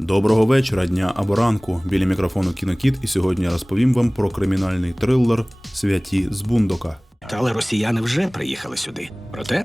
Доброго вечора, дня або ранку. Біля мікрофону Кінокіт, і сьогодні я розповім вам про кримінальний трилер Святі з Бундока. Але росіяни вже приїхали сюди. Проте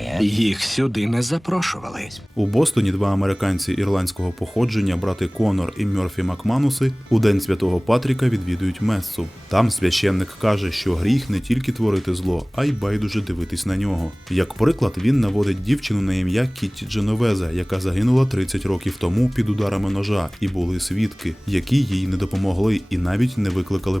їх сюди не запрошували. У Бостоні два американці ірландського походження, брати Конор і Мьорфі Макмануси, у день святого Патріка відвідують мессу. Там священник каже, що гріх не тільки творити зло, а й байдуже дивитись на нього. Як приклад, він наводить дівчину на ім'я Кітті Дженовеза, яка загинула 30 років тому під ударами ножа, і були свідки, які їй не допомогли і навіть не викликали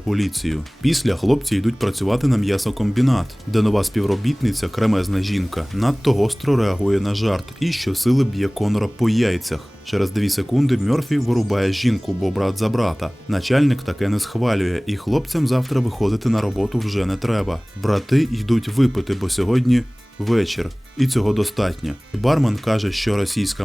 поліцію. Після хлопці йдуть працювати на м'ясокомбінат, де нова співробітниця, кремезна жінка, надто гостро реагує на жарт і щосили б'є Конора по яйцях. Через дві секунди Мьорфі вирубає жінку, бо брат за брата. Начальник таке не схвалює, і хлопцям завтра виходити на роботу вже не треба. Брати йдуть випити, бо сьогодні вечір, і цього достатньо. Бармен каже, що російська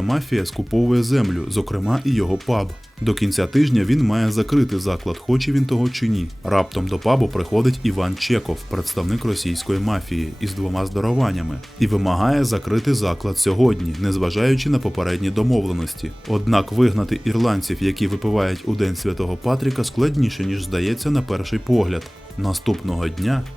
мафія скуповує землю, зокрема і його паб. До кінця тижня він має закрити заклад, хоче він того чи ні. Раптом до пабу приходить Іван Чеков, представник російської мафії, із двома здаруваннями, і вимагає закрити заклад сьогодні, незважаючи на попередні домовленості. Однак вигнати ірландців, які випивають у день святого Патріка, складніше ніж здається на перший погляд. Наступного дня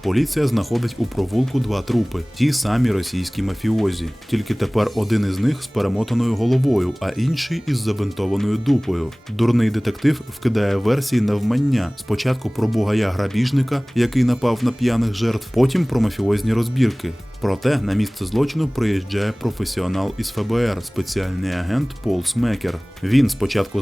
поліція знаходить у провулку два трупи, ті самі російські мафіозі. Тільки тепер один із них з перемотаною головою, а інший із забинтованою дупою. Дурний детектив вкидає версії навмання. Спочатку про бугая грабіжника, який напав на п'яних жертв, потім про мафіозні розбірки. Проте на місце злочину приїжджає професіонал із ФБР, спеціальний агент Пол Смекер. Він спочатку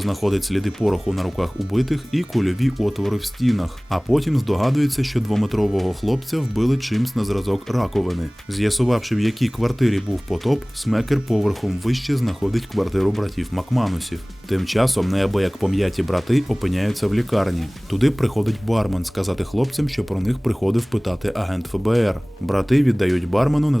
знаходить сліди пороху на руках убитих і кульові отвори в стінах, а потім здогадується, що двометрового хлопця вбили чимсь на зразок раковини. З'ясувавши, в якій квартирі був потоп, Смекер поверхом вище знаходить квартиру братів Макманусів. Тим часом неабияк пом'яті брати опиняються в лікарні. Туди приходить бармен сказати хлопцям, що про них приходив питати агент ФБР. Брати віддають бармену на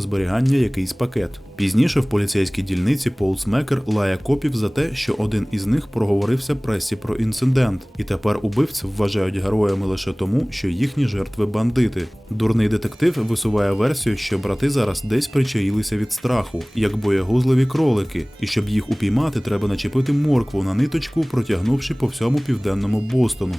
зберігання якийсь пакет. Пізніше в поліцейській дільниці Пол Смекер лає копів за те, що один із них проговорився пресі про інцидент, і тепер убивців вважають героями лише тому, що їхні жертви бандити. Дурний детектив висуває версію, що брати зараз десь причаїлися від страху, як боягузливі кролики, і щоб їх упіймати, треба начепити моркву на ниточку, протягнувши по всьому південному Бостону.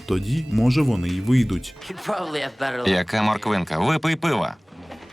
Тоді, може, вони й вийдуть. Яка морквинка? Випий пива.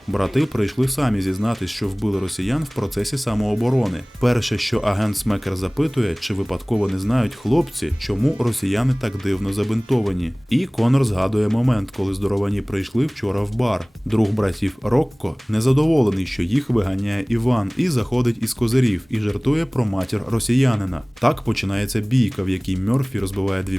Брати прийшли самі зізнатись, що вбили росіян в процесі самооборони. Перше, що агент Смекер запитує, чи випадково не знають хлопці, чому росіяни так дивно забинтовані. І Конор згадує момент, коли здоровані прийшли вчора в бар. Друг братів Рокко незадоволений, що їх виганяє Іван, і заходить із козирів і жартує про матір росіянина. Так починається бійка, в якій Мьорфі розбиває дві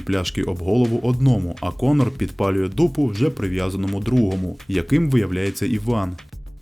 пляшки об голову одному, а Конор підпалює дупу вже прив'язаному другому, яким виявляється Іван.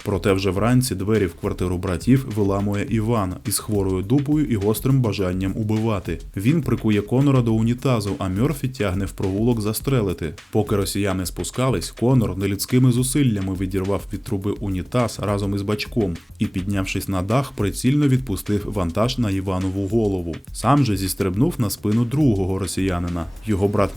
Проте вже вранці двері в квартиру братів виламує Іван із хворою дупою і гострим бажанням убивати. Він прикує Конора до унітазу, а Мьорфі тягне в провулок застрелити. Поки росіяни спускались, Конор нелюдськими зусиллями відірвав від труби унітаз разом із бачком і, піднявшись на дах, прицільно відпустив вантаж на Іванову голову. Сам же зістрибнув на спину другого росіянина. Його брат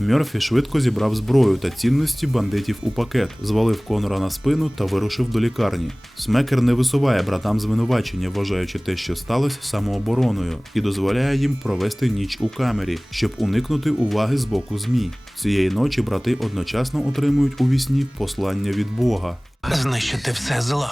Мьорфі швидко зібрав зброю та цінності бандитів у пакет, звалив Конора на спину та вирушив до лікарні. Смекер не висуває братам звинувачення, вважаючи те, що сталося самообороною, і дозволяє їм провести ніч у камері, щоб уникнути уваги з боку ЗМІ. Цієї ночі брати одночасно отримують у вісні послання від Бога. Знищити все зло.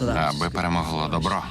Аби перемогло добро.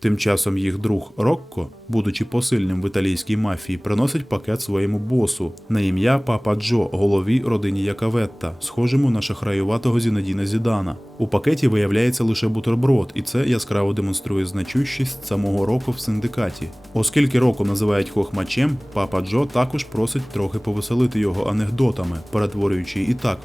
Тим часом їх друг Рокко, будучи посильним в італійській мафії, приносить пакет своєму босу на ім'я Папа Джо, голові родині Якаветта, схожому на шахраюватого Зінедіна Зідана. У пакеті виявляється лише бутерброд, і це яскраво демонструє значущість самого року в синдикаті. Оскільки року називають хохмачем, папа Джо також просить трохи повеселити його анекдотами, перетворюючи і так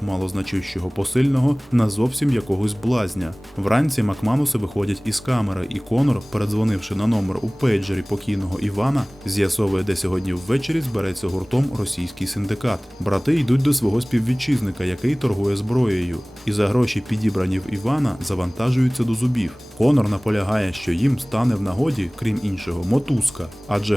малозначущого посильного на зовсім якогось блазня. Вранці Макмануси виходять із камери, і Конор, передзвонивши на номер у пейджері покійного Івана, з'ясовує, де сьогодні ввечері збереться гуртом російський синдикат. Брати йдуть до свого співвітчизника, який торгує зброєю, і за гроші, підібрані в Івана, завантажуються до зубів. Конор наполягає, що їм стане в нагоді, крім іншого, мотузка, адже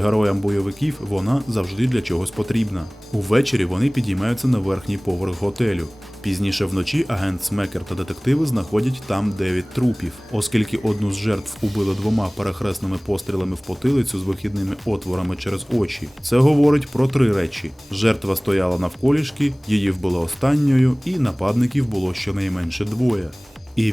героям бойовиків вона завжди для чогось потрібна. Увечері вони підіймаються на верхній поверх готелю. Пізніше вночі агент Смекер та детективи знаходять там 9 трупів, оскільки одну з жертв убили двома перехресними пострілами в потилицю з вихідними отворами через очі. Це говорить про три речі: жертва стояла навколішки, її вбили останньою, і нападників було щонайменше двоє. І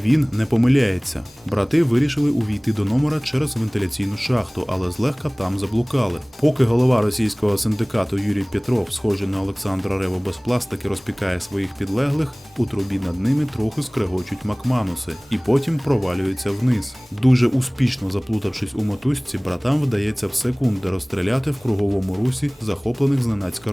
він не помиляється. Брати вирішили увійти до номера через вентиляційну шахту, але злегка там заблукали. Поки голова російського синдикату Юрій Петров, схожий на Олександра Рево без пластики, розпікає своїх підлеглих, у трубі над ними трохи скрегочуть макмануси і потім провалюються вниз. Дуже успішно заплутавшись у мотузці, братам вдається в секунди розстріляти в круговому русі захоплених зненацька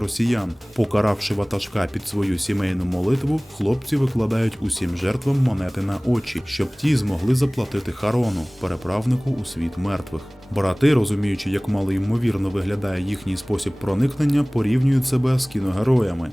росіян. Покаравши ватажка під свою сімейну молитву, хлопці викладають усім жертвам монети на очі, щоб ті змогли заплатити Харону, переправнику у світ мертвих. Брати, розуміючи, як мало ймовірно виглядає їхній спосіб проникнення, порівнюють себе з кіногероями.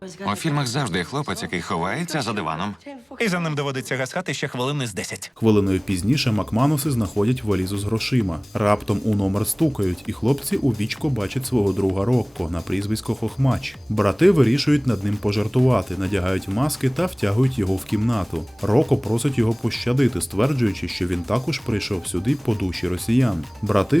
У фільмах завжди є хлопець, який ховається за диваном. І за ним доводиться гасати ще хвилини з 10. Хвилиною пізніше Макмануси знаходять валізу з грошима. Раптом у номер стукають, і хлопці у вічко бачать свого друга Рокко на прізвисько Хохмач. Брати вирішують над ним пожартувати, надягають маски та втягують його в кімнату. Роко просить його пощадити, стверджуючи, що він також прийшов сюди по душі росіян. Брати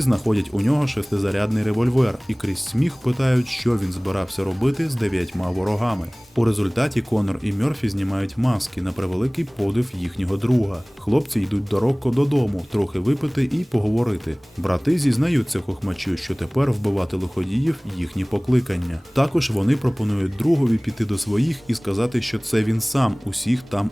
знаходять у нього шестизарядний револьвер і крізь сміх питають, що він збирався робити з дев'ятьма ворогами. У результаті Конор і Мьорфі знімають маски на превеликий подив їхнього друга. Хлопці йдуть до Рокко додому, трохи випити і поговорити. Брати зізнаються хохмачу, що тепер вбивати лиходіїв їхні покликання. Також вони пропонують другові піти до своїх і сказати, що це він сам усіх там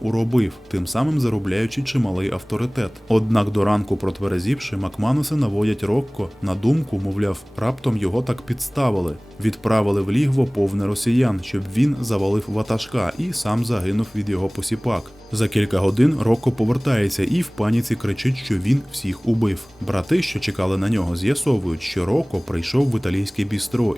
уробив, тим самим заробляючи чималий авторитет. Однак до ранку протверезівши, Макмануси наводять Рокко на думку, мовляв, раптом його так підставили. Відправили в лігво повне росіян, щоб він завалив ватажка і сам загинув від його посіпак. За кілька годин Рокко повертається і в паніці кричить, що він всіх убив. Брати, що чекали на нього, з'ясовують, що Рокко прийшов в італійське бістро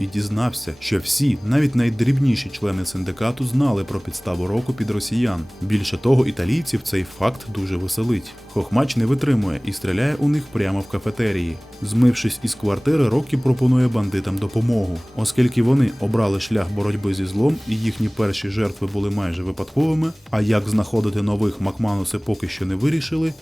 і дізнався, що всі, навіть найдрібніші члени синдикату, знали про підставу Рокко під росіян. Більше того, італійців цей факт дуже веселить. Хохмач не витримує і стріляє у них прямо в кафетерії. Змившись із квартири, Роккі пропонує бандитам допомогу, оскільки вони обрали шлях боротьби зі злом і їхні перші жертви були майже випадковими. А як знаходити нових Макмануси поки що не вирішили,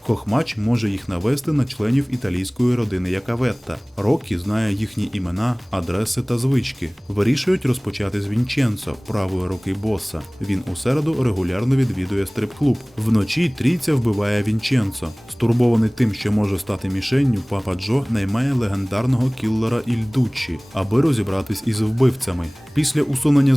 Хохмач може їх навести на членів італійської родини Якаветта. Роккі знає їхні імена, адреси та звички. Вирішують розпочати з Вінченцо, правої руки боса. Він у середу регулярно відвідує стрип-клуб. Вночі трійця вбиває Вінченцо. Стурбований тим, що може стати мішенню, папа Джо наймає легендарного кіллера Ільдуччі, аби розібратись із вбивцями. Після усунення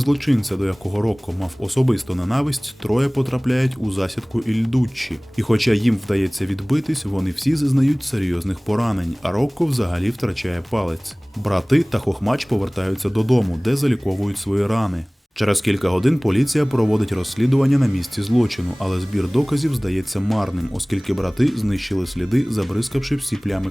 злочинця, до якого Рокко мав особисту ненависть, троє потрапляють у засідку Ільдуччі. І хоча їм вдається відбитись, вони всі зазнають серйозних поранень, а Рокко взагалі втрачає палець. Брати та Хохмач повертаються додому, де заліковують свої рани. Через кілька годин поліція проводить розслідування на місці злочину, але збір доказів здається марним, оскільки брати знищили сліди, забризкавши всі плями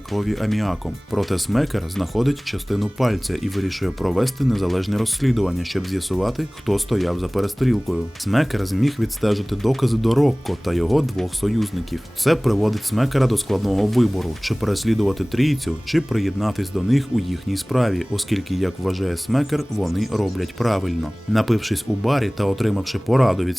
крові аміаком. Проте Смекер знаходить частину пальця і вирішує провести незалежне розслідування, щоб з'ясувати, хто стояв за перестрілкою. Смекер зміг відстежити докази до Рокко та його двох союзників. Це приводить Смекера до складного вибору: чи переслідувати трійцю, чи приєднатись до них у їхній справі, оскільки, як вважає Смекер, вони роблять правильно. Напившись у барі та отримавши пораду від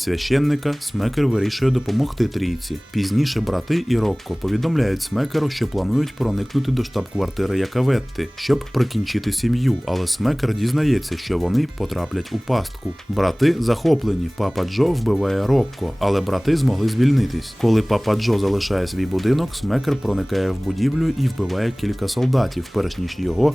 священника, Смекер вирішує допомогти трійці. Пізніше брати і Рокко повідомляють Смекеру, що планують проникнути до штаб-квартири Якаветти, щоб прикінчити сім'ю, але Смекер дізнається, що вони потраплять у пастку. Брати захоплені. Папа Джо вбиває Рокко, але брати змогли звільнитись. Коли папа Джо залишає свій будинок, Смекер проникає в будівлю і вбиває кілька солдатів, перш ніж його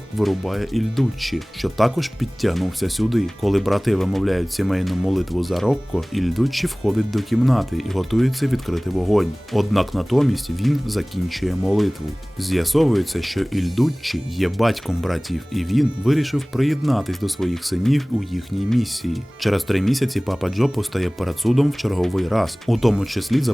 вирубає Ільдуччі, що також підтягнувся сюди. Коли брати вимовляють сімейну молитву за Рокко, Ільдуччі входить до кімнати і готується відкрити вогонь. Однак натомість він закінчує молитву. З'ясовується, що Ільдуччі є батьком братів, і він вирішив приєднатись до своїх синів у їхній місії. Через три місяці папа Джо постає перед судом в черговий раз, у тому числі за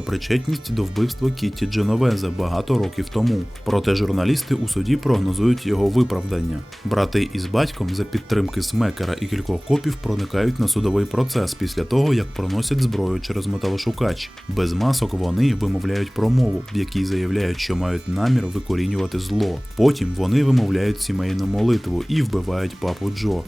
причетність до вбивства Кітті Дженовезе багато років тому. Проте журналісти у суді прогнозують його виправдання. Брати із батьком за підтримки Смекера і кількох копів проникають на судовий процес після того, як проносять зброю через металошукач. Без масок вони вимовляють промову, в якій заявляють, що мають намір викорінювати зло. Потім вони вимовляють сімейну молитву і вбивають папу Джо.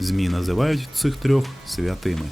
ЗМІ називають цих трьох святими.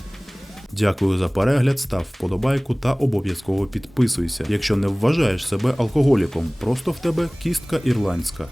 Дякую за перегляд, став вподобайку та обов'язково підписуйся, якщо не вважаєш себе алкоголіком, просто в тебе кістка ірландська.